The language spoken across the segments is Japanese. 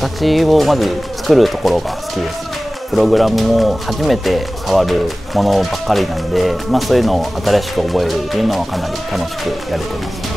形をまず作るところが好きです。プログラムも初めて変わるものばっかりなので、まあ、そういうのを新しく覚えるっていうのはかなり楽しくやれてます。ね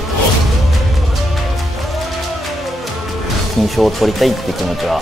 金賞を取りたいって気持ちは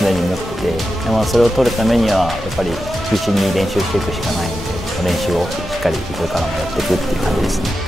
常に持っててで、まあ、それを取るためにはやっぱり必死に練習していくしかないんで練習をしっかりこれからもやっていくっていう感じですね。